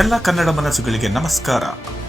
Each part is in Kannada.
ಎಲ್ಲ ಕನ್ನಡ ಮನಸ್ಸುಗಳಿಗೆ ನಮಸ್ಕಾರ.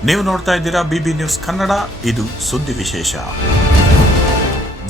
ನೀವು ನೋಡ್ತಾ ಇದ್ದೀರಾ ಬಿಬಿ ನ್ಯೂಸ್ ಕನ್ನಡ, ಇದು ಸುದ್ದಿ ವಿಶೇಷ.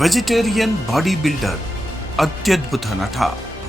ವೆಜಿಟೇರಿಯನ್ ಬಾಡಿ ಬಿಲ್ಡರ್, ಅತ್ಯದ್ಭುತ ನಟ,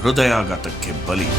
ಹೃದಯಾಘಾತಕ್ಕೆ ಬಲಿ.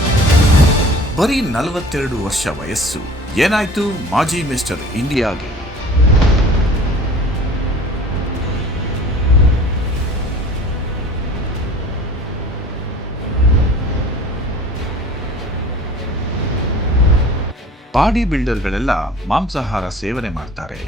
ಬರೀ ನಲವತ್ತೆರಡು ವರ್ಷ ವಯಸ್ಸು. ಏನಾಯ್ತು ಮಾಜಿ ಮಿಸ್ಟರ್ ಇಂಡಿಯಾಗೆ? ಬಾಡಿ ಬಿಲ್ಡರ್ಗಳೆಲ್ಲ ಮಾಂಸಾಹಾರ ಸೇವನೆ ಮಾಡ್ತಾರೆ.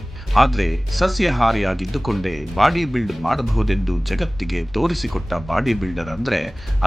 ಆದರೆ ಸಸ್ಯಾಹಾರಿಯಾಗಿದ್ದುಕೊಂಡೇ ಬಾಡಿ ಬಿಲ್ಡ್ ಮಾಡಬಹುದೆಂದು ಜಗತ್ತಿಗೆ ತೋರಿಸಿಕೊಟ್ಟ ಬಾಡಿ ಬಿಲ್ಡರ್ ಅಂದ್ರೆ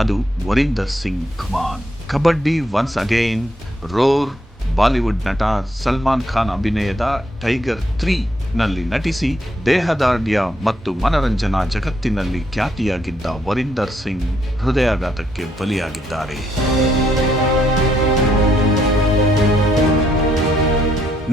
ಅದು Varinder Singh Khuman. Kabaddi once again roar, Bollywood ನಟ ಸಲ್ಮಾನ್ ಖಾನ್ ಅಭಿನಯದ ಟೈಗರ್ ತ್ರೀ ನಲ್ಲಿ ನಟಿಸಿ ದೇಹದಾರ್ಢ್ಯ ಮತ್ತು ಮನರಂಜನಾ ಜಗತ್ತಿನಲ್ಲಿ ಖ್ಯಾತಿಯಾಗಿದ್ದ ವರಿಂದರ್ ಸಿಂಗ್ ಹೃದಯಾಘಾತಕ್ಕೆ ಬಲಿಯಾಗಿದ್ದಾರೆ.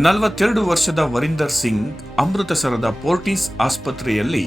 ನಲವತ್ತೆರಡು ವರ್ಷದ ವರಿಂದರ್ ಸಿಂಗ್ ಅಮೃತಸರದ ಪೋರ್ಟಿಸ್ ಆಸ್ಪತ್ರೆಯಲ್ಲಿ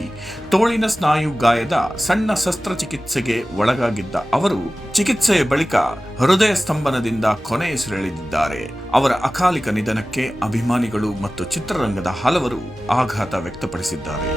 ತೋಳಿನ ಸ್ನಾಯು ಗಾಯದ ಸಣ್ಣ ಶಸ್ತ್ರಚಿಕಿತ್ಸೆಗೆ ಒಳಗಾಗಿದ್ದ ಅವರು ಚಿಕಿತ್ಸೆಯ ಬಳಿಕ ಹೃದಯ ಸ್ತಂಭನದಿಂದ ಕೊನೆಯುಸಿರೆಳೆದಿದ್ದಾರೆ ಅವರ ಅಕಾಲಿಕ ನಿಧನಕ್ಕೆ ಅಭಿಮಾನಿಗಳು ಮತ್ತು ಚಿತ್ರರಂಗದ ಹಲವರು ಆಘಾತ ವ್ಯಕ್ತಪಡಿಸಿದ್ದಾರೆ.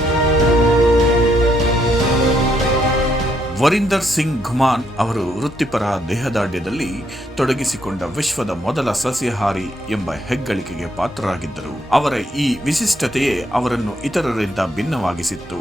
ವರೀಂದರ್ ಸಿಂಗ್ ಘುಮಾನ್ ಅವರು ವೃತ್ತಿಪರ ದೇಹದಾಢ್ಯದಲ್ಲಿ ತೊಡಗಿಸಿಕೊಂಡ ವಿಶ್ವದ ಮೊದಲ ಸಸ್ಯಹಾರಿ ಎಂಬ ಹೆಗ್ಗಳಿಕೆಗೆ ಪಾತ್ರರಾಗಿದ್ದರು. ಅವರ ಈ ವಿಶಿಷ್ಟತೆಯೇ ಅವರನ್ನು ಇತರರಿಂದ ಭಿನ್ನವಾಗಿಸಿತ್ತು.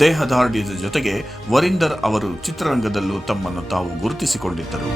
ದೇಹದಾರ್ಢ್ಯದ ಜೊತೆಗೆ ವರಿಂದರ್ ಅವರು ಚಿತ್ರರಂಗದಲ್ಲೂ ತಮ್ಮನ್ನು ತಾವು ಗುರುತಿಸಿಕೊಂಡಿದ್ದರು.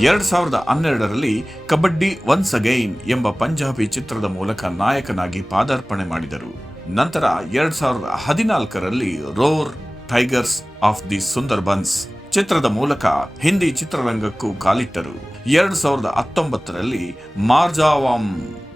ಎರಡ್ ಸಾವಿರದ ಹನ್ನೆರಡರಲ್ಲಿ ಕಬಡ್ಡಿ ಒನ್ಸ್ ಅಗೈನ್ ಎಂಬ ಪಂಜಾಬಿ ಚಿತ್ರದ ಮೂಲಕ ನಾಯಕನಾಗಿ ಪಾದಾರ್ಪಣೆ ಮಾಡಿದರು. ನಂತರ ಎರಡ್ ಸಾವಿರದ ಹದಿನಾಲ್ಕರಲ್ಲಿ roar tigers of the Sundarbans ಚಿತ್ರದ ಮೂಲಕ ಹಿಂದಿ ಚಿತ್ರರಂಗಕ್ಕೂ ಕಾಲಿಟ್ಟರು. ಎರಡ್ ಸಾವಿರದ ಹತ್ತೊಂಬತ್ತರಲ್ಲಿ ಮಾರ್ಜಾವಾಮ್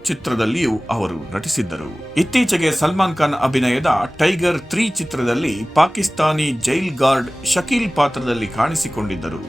ಚಿತ್ರದಲ್ಲಿಯೂ ಅವರು ನಟಿಸಿದ್ದರು. ಇತ್ತೀಚೆಗೆ ಸಲ್ಮಾನ್ ಖಾನ್ ಅಭಿನಯದ ಟೈಗರ್ ತ್ರೀ ಚಿತ್ರದಲ್ಲಿ ಪಾಕಿಸ್ತಾನಿ ಜೈಲ್ ಗಾರ್ಡ್ ಶಕೀಲ್ ಪಾತ್ರದಲ್ಲಿ ಕಾಣಿಸಿಕೊಂಡಿದ್ದರು.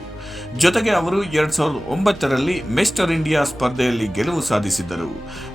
ಜೊತೆಗೆ ಅವರು ಎರಡ್ ಸಾವಿರದ ಒಂಬತ್ತರಲ್ಲಿ ಮಿಸ್ಟರ್ ಇಂಡಿಯಾ ಸ್ಪರ್ಧೆಯಲ್ಲಿ ಗೆಲುವು ಸಾಧಿಸಿದ್ದರು.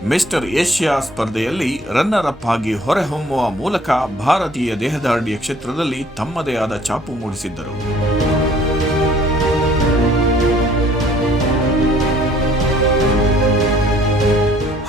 ಮಿಸ್ಟರ್ ಏಷ್ಯಾ ಸ್ಪರ್ಧೆಯಲ್ಲಿ ರನ್ನರ್ ಅಪ್ ಆಗಿ ಹೊರಹೊಮ್ಮುವ ಮೂಲಕ ಭಾರತೀಯ ದೇಹದಾರ್ಢ್ಯ ಕ್ಷೇತ್ರದಲ್ಲಿ ತಮ್ಮದೇ ಆದ ಚಾಪು ಮೂಡಿಸಿದ್ದರು.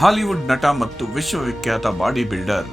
ಹಾಲಿವುಡ್ ನಟ ಮತ್ತು ವಿಶ್ವವಿಖ್ಯಾತ ಬಾಡಿ ಬಿಲ್ಡರ್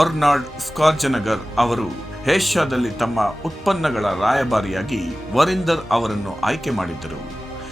ಅರ್ನಾಲ್ಡ್ ಸ್ಕಾರ್ಜನಗರ್ ಅವರು ಏಷ್ಯಾದಲ್ಲಿ ತಮ್ಮ ಉತ್ಪನ್ನಗಳ ರಾಯಭಾರಿಯಾಗಿ ವರಿಂದರ್ ಅವರನ್ನು ಆಯ್ಕೆ ಮಾಡಿದ್ದರು.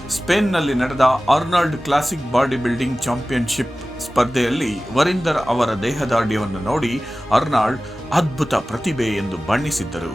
ಸ್ಪೇನ್ನಲ್ಲಿ ನಡೆದ Arnold classic body building championship ಸ್ಪರ್ಧೆಯಲ್ಲಿ ವರಿಂದರ್ ಅವರ ದೇಹದಾಢ್ಯವನ್ನು ನೋಡಿ ಅರ್ನಾಲ್ಡ್ ಅದ್ಭುತ ಪ್ರತಿಭೆ ಎಂದು ಬಣ್ಣಿಸಿದ್ದರು.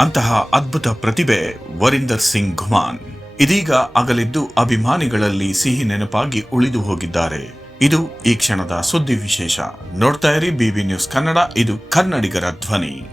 ಅಂತಹ ಅದ್ಭುತ ಪ್ರತಿಭೆ ವರಿಂದರ್ ಸಿಂಗ್ ಘುಮಾನ್. ಇದೀಗ ಅಗಲಿದ್ದು ಅಭಿಮಾನಿಗಳಲ್ಲಿ ಸಿಹಿ ನೆನಪಾಗಿ ಉಳಿದು ಹೋಗಿದ್ದಾರೆ. ಇದು ಈ ಕ್ಷಣದ ಸುದ್ದಿ ವಿಶೇಷ. ನೋಡ್ತಾ ಇರಿ ಬಿಬಿ ನ್ಯೂಸ್ ಕನ್ನಡ, ಇದು ಕನ್ನಡಿಗರ ಧ್ವನಿ.